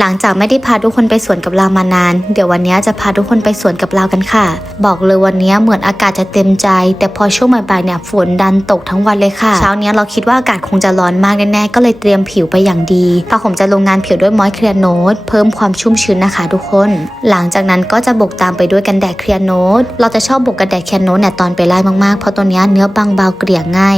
หลังจากไม่ได้พาทุกคนไปสวนกับเรามานาน เดี๋ยววันนี้จะพาทุกคนไปสวนกับเรากันค่ะ บอกเลยวันนี้เหมือนอากาศจะเต็มใจ แต่พอช่วงบ่ายๆเนี่ยฝนดันตกทั้งวันเลยค่ะ เช้านี้เราคิดว่าอากาศคงจะร้อนมากแน่ๆก็เลยเตรียมผิวไปอย่างดีพาผมจะลงงานผิวด้วยมอยเคลียร์โนตเพิ่มความชุ่มชื้นนะคะ ทุกคน หลังจากนั้นก็จะบกตามไปด้วยกันแดดเคลียร์โนตเราจะชอบบกกันแดดเคลียร์โนตเนี่ยตอนไปไล่มากๆเพราะตัวเนี้ยเนื้อบางเบาเกลี่ยง่าย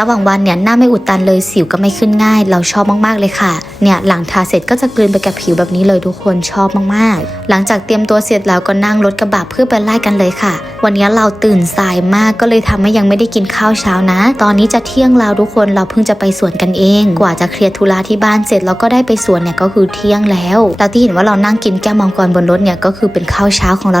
ระหว่างวันเนี่ยหน้าไม่อุดตันเลยสิวก็ไม่ขึ้นง่าย เราชอบมากๆเลยค่ะ เนี่ยหลังทาเสร็จก็จะกลืนไปกับผิวแบบนี้เลยทุกคนชอบมากๆ หลังจากเตรียมตัวเสร็จแล้วก็นั่งรถกระบะเพื่อไปไล่กันเลยค่ะ วันนี้เราตื่นสายมากก็เลยทำให้ยังไม่ได้กินข้าวเช้านะ ตอนนี้จะเที่ยงแล้วทุกคนเราเพิ่งจะไปสวนกันเอง กว่าจะเคลียร์ธุระที่บ้านเสร็จแล้วก็ได้ไปสวนเนี่ยก็คือเที่ยงแล้วแล้วที่เห็นว่าเรานั่งกินแก้วมังกรบนรถเนี่ยก็คือเป็นข้าวเช้าของเรา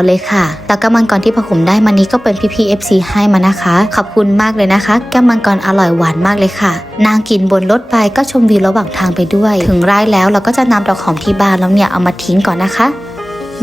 เลยค่ะ แล้วก็มังกรที่ผผมได้มานี้ก็เป็นพี่พีเอฟซีให้มานะคะ ขอบคุณมากเลยนะคะ แก้วมังกรอร่อยหวานมากเลยค่ะ นางกินบนรถไปก็ชมวิวระหว่างทางไปด้วย ถึงไร่แล้วเราก็จะนำดอกหอมที่บ้านแล้วเนี่ยเอามาทิ้งก่อนนะคะ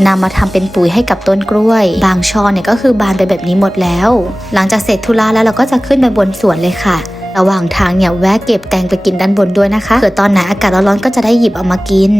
นำมาทำเป็นปุ๋ยให้กับต้นกล้วย บางช่อเนี่ยก็คือบานไปแบบนี้หมดแล้ว หลังจากเสร็จธุระแล้วเราก็จะขึ้นไปบนสวนเลยค่ะ ระหว่างทางเนี่ยแวะเก็บแตงไปกินด้านบนด้วยนะคะเกิดตอนไหนอากาศร้อนๆก็จะได้หยิบเอามากิน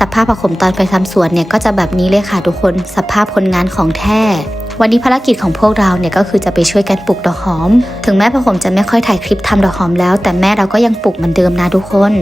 สภาพผักขมตอนไปทำสวนเนี่ยก็จะแบบนี้เลยค่ะทุกคนสภาพคนงานของแท้วันนี้ภารกิจของพวกเราเนี่ยก็คือจะไปช่วยกันปลูกดอกหอม ถึงแม้ผักขมจะไม่ค่อยถ่ายคลิปทำดอกหอมแล้ว แต่แม่เราก็ยังปลูกเหมือนเดิมนะทุกคน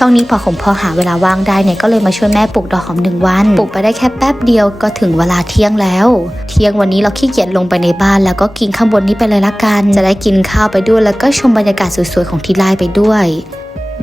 ช่วงนี้พอผมพอหาเวลาว่างได้เนี่ยก็เลยมาช่วยแม่ปลูกดอกหอมหนึ่งวัน ปลูกไปได้แค่แป๊บเดียวก็ถึงเวลาเที่ยงแล้ว เที่ยงวันนี้เราขี้เกียจลงไปในบ้านแล้วก็กินข้างบนนี้ไปเลยละกัน จะได้กินข้าวไปด้วย แล้วก็ชมบรรยากาศสวยๆของที่ไร่ไปด้วย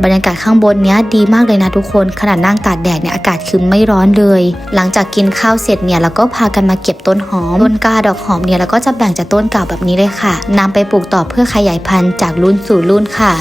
บรรยากาศข้างบนเนี้ยดีมากเลยนะทุกคนขนาดนั่งตากแดดเนี่ยอากาศคือไม่ร้อนเลย หลังจากกินข้าวเสร็จเนี่ยเราก็พากันมาเก็บต้นหอมต้นกล้าดอกหอมเนี่ยเราก็จะแบ่งจากต้นเก่าแบบนี้เลยค่ะนำไปปลูกต่อเพื่อขยายพันธุ์จากรุ่นสู่รุ่นค่ะ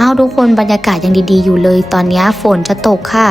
อ้าวทุกคนบรรยากาศยังดีๆอยู่เลย ตอนนี้ฝนจะตกค่ะ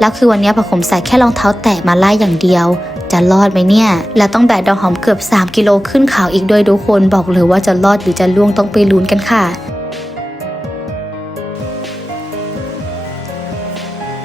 แล้วคือวันนี้พอผมใส่แค่รองเท้าแตะมาไล่อย่างเดียว จะรอดไหมเนี่ย แล้วต้องแบกดอกหอมเกือบ 3 กิโลขึ้นเขาอีกด้วยทุกคนบอกเลยว่าจะรอดหรือจะล่วงต้องไปลุ้นกันค่ะ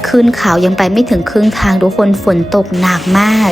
ขึ้นเขายังไปไม่ถึงครึ่งทางทุกคนฝนตกหนักมาก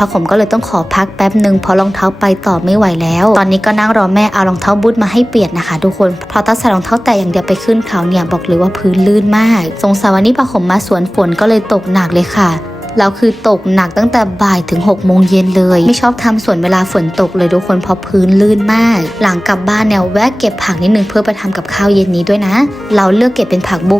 พอผมก็เลยต้องขอพักแป๊บหนึ่งเพราะรองเท้าไปต่อไม่ไหวแล้ว ตอนนี้ก็นั่งรอแม่เอารองเท้าบูทมาให้เปลี่ยนนะคะ ทุกคนเพราะถ้าใส่รองเท้าแตะอย่างเดียวไปขึ้นเขาเนี่ยบอกเลยว่าพื้นลื่นมาก สงสัยวันนี้พอผมมาสวนฝนก็เลยตกหนักเลยค่ะ แล้วคือตกหนักตั้งแต่บ่ายถึง6กโมงเย็นเลย ไม่ชอบทำสวนเวลาฝนตกเลยทุกคนเพราะพื้นลื่นมาก หลังกลับบ้านเนี่ยแวะเก็บผักนิดนึงเพื่อไปทำกับข้าวเย็นนี้ด้วยนะ เราเลือกเก็บเป็นผักบุ้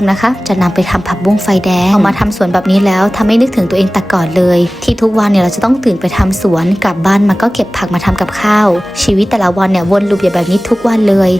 งนะคะ จะนำไปทำผักบุ้งไฟแดงเอามาทำสวนแบบนี้แล้วทำให้นึกถึงตัวเองแต่ก่อนเลย ที่ทุกวันเนี่ยเราจะต้องตื่นไปทำสวนกลับบ้านมาก็เก็บผักมาทำกับข้าว ชีวิตแต่ละวันเนี่ยวนลูปอยู่แบบนี้ทุกวันเลย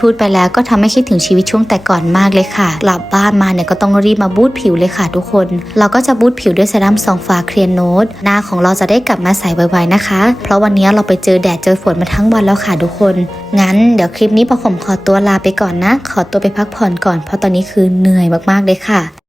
ทูดๆไปแล้วก็ทำให้คิดถึงชีวิตช่วงแต่ก่อนมากเลยค่ะกลับบ้านมาเนี่ยก็ต้องรีบมาบูทผิวเลยค่ะ ทุกคน เราก็จะบูทผิวด้วยเซรั่มซองฝาเคลียร์โน้ตหน้าของเราจะได้กลับมาใสไวๆนะคะ เพราะวันนี้เราไปเจอแดดเจอฝนมาทั้งวันแล้วค่ะทุกคน งั้นเดี๋ยวคลิปนี้พอผมขอตัวลาไปก่อนนะ ขอตัวไปพักผ่อนก่อนเพราะตอนนี้คือเหนื่อยมากๆเลยค่ะ